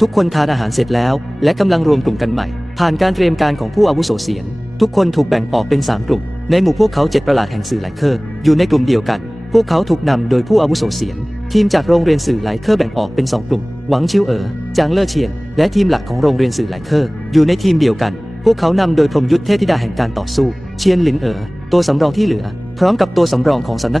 ทุกคนทานอาหารเสร็จแล้ว และกำลังรวมกลุ่มกันใหม่ ผ่านการเตรียมการของผู้อาวุโสเสียน ทุกคนถูกแบ่งออกเป็น 3 กลุ่ม ในหมู่พวกเขาเจ็ดประหลาดแห่งสื่อหลายเคอร์อยู่ในกลุ่มเดียวกัน พวกเขาถูกนำโดยผู้อาวุโสเสียน ทีมจากโรงเรียนสื่อหลายเคอร์แบ่งออกเป็น 2 กลุ่ม หวังชิวเอ๋อจางเล่อเชียน และทีมหลักของโรงเรียนสื่อหลายเคอร์อยู่ในทีมเดียวกัน พวกเขานำโดยพรมยุทธเทพธิดาแห่งการต่อสู้ เชียนหลินเอ๋อตัวสำรองที่เหลือ พร้อมกับตัวสำรองของสำนั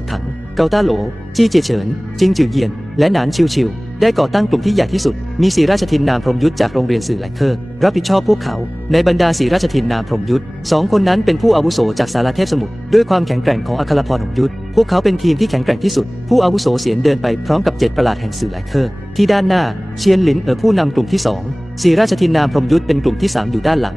กถัง เกาต้าโหล จี้เจเฉิน จิงจือเยียน และหนานชิวชิว ได้ก่อตั้งกลุ่มที่ใหญ่ที่สุด มีสีราชทินนามพรหมยุทธจากโรงเรียนสื่อหลายเคอร์รับผิดชอบพวกเขา ในบรรดาสีราชทินนามพรหมยุทธสองคนนั้นเป็นผู้อาวุโสจากสารเทพสมุทรด้วยความแข็งแกร่งของอัครพรของยุทธพวกเขาเป็นทีมที่แข็งแกร่งที่สุด ผู้อาวุโสเสียนเดินไปพร้อมกับเจ็ดประหลาดแห่งสื่อหลายเคอร์ที่ด้านหน้าเชียนหลินเอ๋อผู้นำกลุ่มที่สองสีราชทินนามพรหมยุทธเป็นกลุ่มที่สามอยู่ด้านหลัง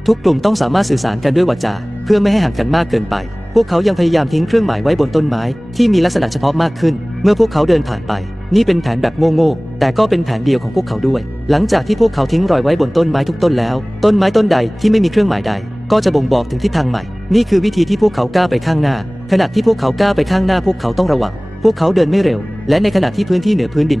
ทุกกลุ่มต้องสามารถสื่อสารกันด้วยวาจา เพื่อไม่ให้ห่างกันมากเกินไป พวกเขายังพยายามทิ้งเครื่องหมายไว้บนต้นไม้ที่มีลักษณะเฉพาะมากขึ้น เมื่อพวกเขาเดินผ่านไป นี่เป็นแผนแบบโง่ๆแต่ก็เป็นแผนเดียวของพวกเขาด้วย หลังจากที่พวกเขาทิ้งรอยไว้บนต้นไม้ทุกต้นแล้ว ต้นไม้ต้นใดที่ไม่มีเครื่องหมายใด ก็จะบ่งบอกถึงทิศทางใหม่ นี่คือวิธีที่พวกเขาก้าวไปข้างหน้า ขณะที่พวกเขาก้าวไปข้างหน้าพวกเขาต้องระวัง พวกเขาเดินไม่เร็ว และในขณะที่พื้นที่เหนือพื้นดิน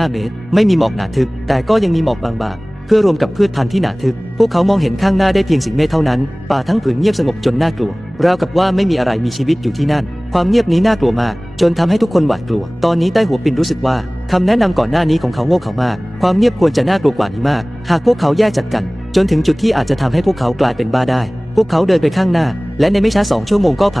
5 เมตร ไม่มีหมอกหนาทึบแต่ก็ยังมีหมอกบางๆ เพื่อรวมกับพืชพันธุ์ที่หนาทึบ พวกเขามองเห็นข้างหน้าได้เพียงสิ่งเมฆเท่านั้น ป่าทั้งผืนเงียบสงบจนน่ากลัว ราวกับว่าไม่มีอะไรมีชีวิตอยู่ที่นั่น ความเงียบนี้น่ากลัวมาก จนทำให้ทุกคนหวาดกลัว ตอนนี้ใต้หัวปินรู้สึกว่าคำแนะนำก่อนหน้านี้ของเขาโง่เขามาก ความเงียบควรจะน่ากลัวกว่านี้มาก หากพวกเขาแยกจากกัน จนถึงจุดที่อาจจะทำให้พวกเขากลายเป็นบ้าได้ พวกเขาเดินไปข้างหน้า และในไม่ช้าสองชั่วโมงก็ผ่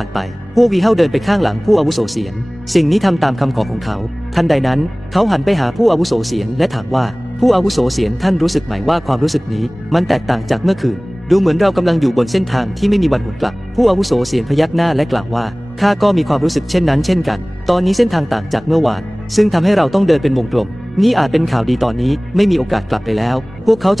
านไป ผู้วีเฮาเดินไปข้างหลังผู้อาวุโสเสียนสิ่งนี้ทำตามคำขอของเขา ทันใดนั้น เขาหันไปหาผู้อาวุโสเสียนและถามว่า ผู้อาวุโสเสียนท่านรู้สึกไหมว่าความรู้สึกนี้ มันแตกต่างจากเมื่อคืน ดูเหมือนเรากำลังอยู่บนเส้นทางที่ไม่มีวันหวนกลับ ผู้อาวุโสเสียนพยักหน้าและกล่าวว่าข้าก็มีความรู้สึกเช่นนั้นเช่นกัน ตอนนี้เส้นทางต่างจากเมื่อวาน ซึ่งทำให้เราต้องเดินเป็นวงกลม นี่อาจเป็นข่าวดีตอนนี้ไม่มีโอกาสกลับไปแล้ว พวกเขาจ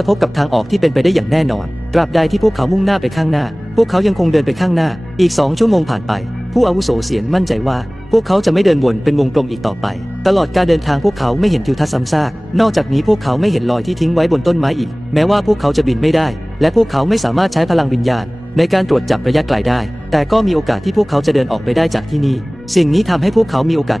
ะพบกับทางออกที่เป็นไปได้อย่างแน่นอน ตราบใดที่พวกเขามุ่งหน้าไปข้างหน้า พวกเขายังคงเดินไปข้างหน้า อีกสองชั่วโมงผ่านไป ผู้อาวุโสเสียนมั่นใจว่า พวกเขาจะไม่เดินวนเป็นวงกลมอีกต่อไป ตลอดการเดินทางพวกเขาไม่เห็นทิวทัศน์ซ้ำซาก นอกจากนี้พวกเขาไม่เห็นรอยที่ทิ้งไว้บนต้นไม้อีก แม้ว่าพวกเขาจะบินไม่ได้ และพวกเขาไม่สามารถใช้พลังวิญญาณ ในการตรวจจับระยะไกลได้ แต่ก็มีโอกาสที่พวกเขาจะเดินออกไปได้จากที่นี่ สิ่งนี้ทำให้พวกเขามีโอกาส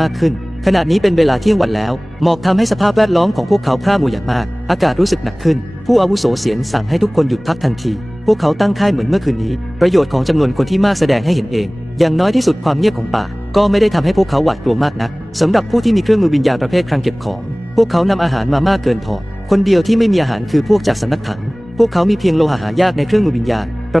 มากขึ้น ขณะนี้เป็นเวลาเที่ยงวันแล้ว หมอกทำให้สภาพแวดล้อมของพวกเขาพร่ามัวอย่างมาก อากาศรู้สึกหนักขึ้น ผู้อาวุโสเสียนสั่งให้ทุกคนหยุดพักทันทีพวกเขาตั้งค่ายเหมือนเมื่อคืนนี้ ประโยชน์ของจำนวนคนที่มากแสดงให้เห็นเอง อย่างน้อยที่สุดความเงียบของป่า ก็ไม่ได้ทำให้พวกเขาหวาดกลัวมากนักสำหรับผู้ที่มีเครื่องมือวิญญาณประเภทคลังเก็บของ พวกเขานำอาหารมามากเกินพอ คนเดียวที่ไม่มีอาหารคือพวกจากสำนักถัง พวกเขามีเพียงโลหะหายากในเครื่องมือวิญญาณ ปร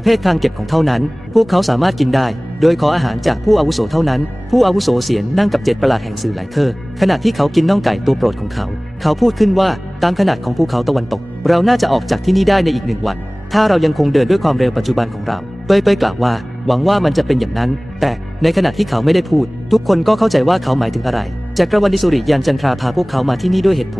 ะเภทคลังเก็บของเท่านั้น พวกเขาสามารถกินได้ โดยขออาหารจากผู้อาวุโสเท่านั้น ผู้อาวุโสเสียนนั่งกับเจ็ดประหลาดแห่งสื่อหลายเคอขณะที่เขากินน่องไก่ตัวโปรดของเขา เขาพูดขึ้นว่าตามขนาดของภูเขาตะวันตก เราน่าจะออกจากที่นี่ได้ในอีกหนึ่งวัน ถ้าเรายังคงเดินด้วยความเร็วปัจจุบันของเรา เปยเปยกล่าวว่า หวังว่ามันจะเป็นอย่างนั้น แต่ในขณะที่เขาไม่ได้พูด ทุกคนก็เข้าใจว่าเขาหมายถึงอะไรจักรวรรดิสุริยันจันทราพาพวกเขามาที่นี่ด้วยเหตุผ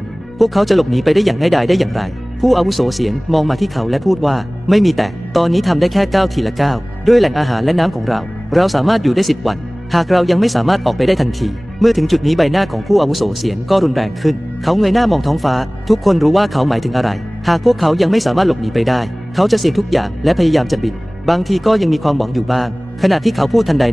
ล พวกเขาจะหลบหนีไปได้อย่างง่ายดายได้อย่างไร ผู้อาวุโสเสียงมองมาที่เขาและพูดว่า ไม่มีแต่ ตอนนี้ทำได้แค่ก้าวทีละก้าวด้วยแหล่งอาหารและน้ำของเรา เราสามารถอยู่ได้สิบวัน หากเรายังไม่สามารถออกไปได้ทันที เมื่อถึงจุดนี้ใบหน้าของผู้อาวุโสเสียงก็รุนแรงขึ้น เขาเงยหน้ามองท้องฟ้า ทุกคนรู้ว่าเขาหมายถึงอะไร หากพวกเขายังไม่สามารถหลบหนีไปได้ เขาจะเสี่ยงทุกอย่างและพยายามจะบิน บางทีก็ยังมีความหวังอยู่บ้าง ขณะที่เขาพูดทันใด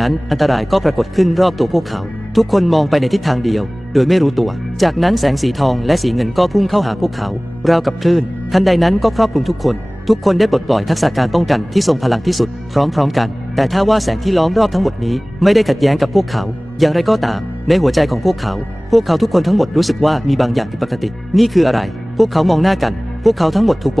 นั้น อันตรายก็ปรากฏขึ้นรอบตัวพวกเขา ทุกคนมองไปในทิศทางเดียว โดยไม่รู้ตัว จากนั้นแสงสีทองและสีเงินก็พุ่งเข้าหาพวกเขา ราวกับคลื่น ทันใดนั้นก็ครอบคลุมทุกคน ทุกคนได้ปลดปล่อยทักษะการป้องกันที่ทรงพลังที่สุด พร้อมๆกัน แต่ถ้าว่าแสงที่ล้อมรอบทั้งหมดนี้ไม่ได้ขัดแย้งกับพวกเขา อย่างไรก็ตาม ในหัวใจของพวกเขา พวกเขาทุกคนทั้งหมดรู้สึกว่ามีบางอย่างผิดปกติ นี่คืออะไร พวกเขามองหน้ากัน พวกเขาทั้งหมดถูกป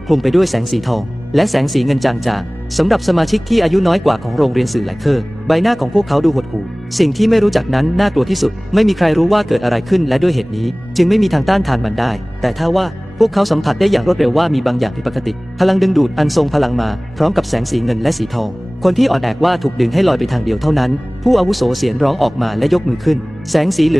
กคลุมไปด้วยแสงสีทอง และแสงสีเงินจางๆ สำหรับสมาชิกที่อายุน้อยกว่าของโรงเรียนสื่อหลายเคอร์ใบหน้าของพวกเขาดูหดหู่สิ่งที่ไม่รู้จักนั้นน่ากลัวที่สุด ไม่มีใครรู้ว่าเกิดอะไรขึ้นและด้วยเหตุนี้ จึงไม่มีทางต้านทานมันได้ แต่ถ้าว่าพวกเขาสัมผัสได้อย่างรวดเร็วว่ามีบางอย่างผิดปกติ พลังดึงดูดอันทรงพลังมา พร้อมกับแสงสีเงินและสีทอง คนที่อ่อนแอว่าถูกดึงให้ลอยไปทางเดียวเท่านั้น ผู้อาวุโสเสียงร้องออกมาและยกมือขึ้น แสงสีเหลื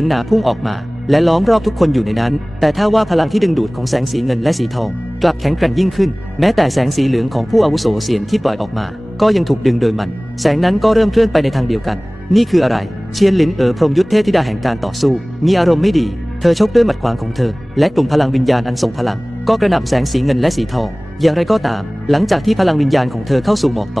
องหนาพุ่งออกมา และล้อมรอบทุกคนอยู่ในนั้น แต่ถ้าว่าพลังที่ดึงดูดของแสงสีเงินและสีทอง กลับแข็งแกร่งยิ่งขึ้น แม้แต่แสงสีเหลืองของผู้อาวุโสเสียงที่ปล่อยออกมา ก็ยังถูกดึงโดยมัน แสงนั้นก็เริ่มเคลื่อนไปในทางเดียวกัน นี่คืออะไร เชียนหลินเอ๋อพรหมยุทธเทพธิดาแห่งการต่อสู้ มีอารมณ์ไม่ดี เธอชกด้วยหมัดขวางของเธอ และกลุ่มพลังวิญญาณอันทรงพลัง ก็กระหน่ำแสงสีเงินและสีทอง อย่างไรก็ตาม หลังจากที่พลังวิญญาณของเธอเข้าสู่หมอกต่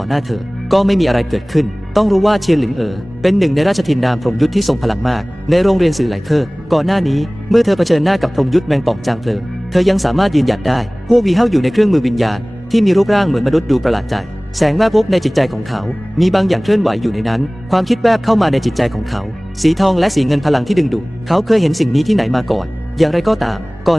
อหน้าเธอ ก็ไม่มีอะไรเกิดขึ้น ต้องรู้ว่าเชียนหลิงเอ๋อเป็นหนึ่งในราชทินนามพรหมยุทธที่ทรงพลังมาก ในโรงเรียนสื่อหลายเคอร์ก่อนหน้านี้ เมื่อเธอเผชิญหน้ากับพรมยุทธแมงป่องจางเพลิง ธอยังสามารถยืนหยัดได้พวกวีเฮาอยู่ในเครื่องมือวิญญาณ ที่มีรูปร่างเหมือนมนุษย์ดูประหลาดใจ แสงแวบวบในจิตใจของเขา มีบางอย่างเคลื่อนไหวอยู่ในนั้น ความคิดแวบเข้ามาในจิตใจของเขา สีทองและสีเงินพลังที่ดึงดูดเขาเคยเห็นสิ่งนี้ที่ไหนมาก่อน อย่างไรก็ตาม ก่อน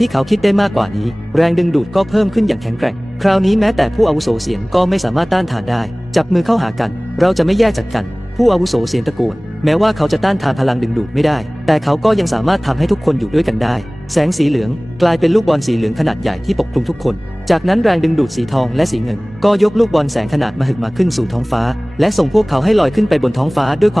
ที่เขาคิดได้มากกว่านี้ แรงดึงดูดก็เพิ่มขึ้นอย่างแข็งแกร่ง คราวนี้แม้แต่ผู้อาวุโสเสียงก็ไม่สามารถต้านทานได้ จับมือเข้าหากัน เราจะไม่แยกจากกัน ผู้อาวุโสเสียงตะโกนแม้ว่าเขาจะต้านทานพลังดึงดูดไม่ได้ แต่เขาก็ยังสามารถทำให้ทุกคนอยู่ด้วยกันได้ แสงสีเหลือง กลายเป็นลูกบอลสีเหลืองขนาดใหญ่ที่ปกคลุมทุกคน จากนั้นแรงดึงดูดสีทองและสีเงิน ก็ยกลูกบอลแสงขนาดมหึมาขึ้นสู่ท้องฟ้า และส่งพวกเขาให้ลอยขึ้นไปบนท้องฟ้าด้วยคว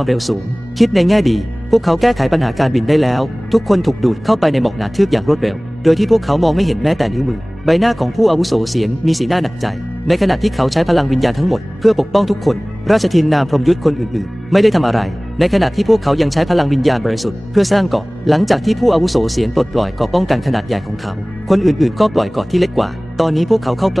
ามเร็วสูง คิดในแง่ดี พวกเขาแก้ไขปัญหาการบินได้แล้ว ทุกคนถูกดูดเข้าไปในหมอกหนาทึบอย่างรวดเร็ว โดยที่พวกเขามองไม่เห็นแม้แต่นิ้วมือ ใบหน้าของผู้อาวุโสเสียงมีสีหน้าหนักใจ ในขณะที่เขาใช้พลังวิญญาณทั้งหมดเพื่อปกป้องทุกคน ราชทินนามพรมยุทธคนอื่นๆ ไม่ได้ทำอะไร ในขณะที่พวกเขายังใช้พลังวิญญาณบริสุทธิ์เพื่อสร้างเกาะ หลังจากที่ผู้อาวุโสเสียงปลดปล่อยเกาะป้องกันขนาดใหญ่ของเขา คนอื่นๆ ก็ปล่อยเกาะที่เล็กกว่า ตอนนี้พวกเขาเข้าใก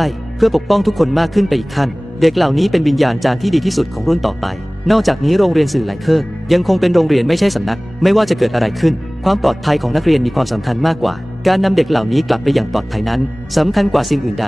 ล้ เพื่อปกป้องทุกคนมากขึ้นไปอีกขั้น เด็กเหล่านี้เป็นวิญญาณจารที่ดีที่สุดของรุ่นต่อไป นอกจากนี้โรงเรียนสื่อหลายเคอร์ยังคงเป็นโรงเรียนไม่ใช่สำนัก ไม่ว่าจะเกิดอะไรขึ้น ความปลอดภัยของนักเรียนมีความสำคัญมากกว่า การนำเด็กเหล่านี้กลับไปอย่างปลอดภัยนั้นสำคัญกว่าสิ่งอื่นใด